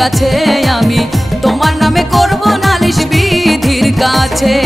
কাছে আমি। তোমার নামে করব নালিশ বিধির কাছে।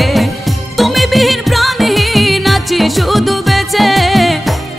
তুমি বিহীন প্রাণহীন আছি, শুধু বেঁচে।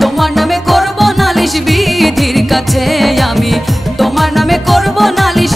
তোমার নামে করব নালিশ বিধির কাছে আমি। তোমার নামে করব নালিশ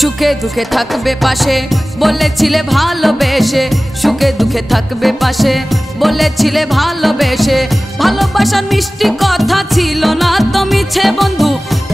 সুখে দুঃখে থাকবে পাশে, বলেছিলে ভালোবেসে। সুখে দুঃখে থাকবে পাশে, বলেছিলে ভালোবেসে। ভালোবাসার মিষ্টি কথা ছিল না তো মিছে বন্ধু।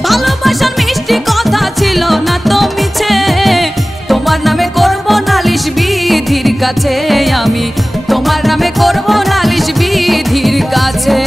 ভালোবাসার মিষ্টি কথা ছিল না তো মিছে। তোমার নামে করব নালিশ বিধির কাছে আমি। তোমার নামে করব নালিশ বিধির কাছে।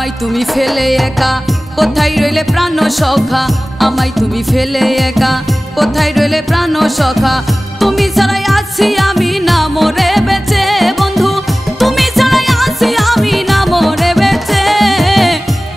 আমায় তুমি ফেলে একা। কোথায় রইলে প্রাণ সখা? আমায় তুমি ফেলে একা। কোথায় রইলে প্রাণ সখা? তুমি ছাড়াই আছি আমি না মরে বেঁচে, বন্ধু। তুমি ছাড়াই আছি আমি না মরে বেঁচে।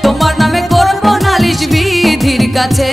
তোমার নামে করব নালিশ বিধির কাছে।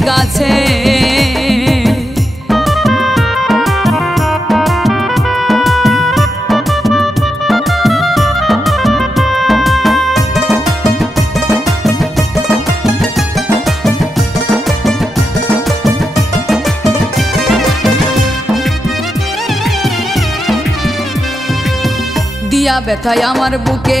দিয়া ব্যথায় আমার বুকে।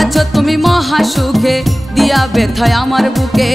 আছো তুমি মহা সুখে, দিয়া ব্যথায় আমার বুকে।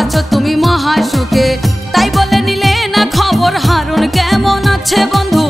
আছো তুমি মহা সুখে। তাই বলে নিলে না খবর হারুন কেমন আছে বন্ধু?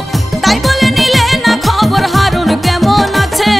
তাই বলে নিলে না খবর হারুন কেমন আছে?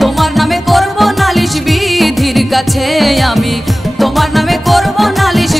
তোমার নামে করব নালিশ বিধির কাছে আমি। তোমার নামে করব নালিশ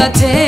আছি শুধু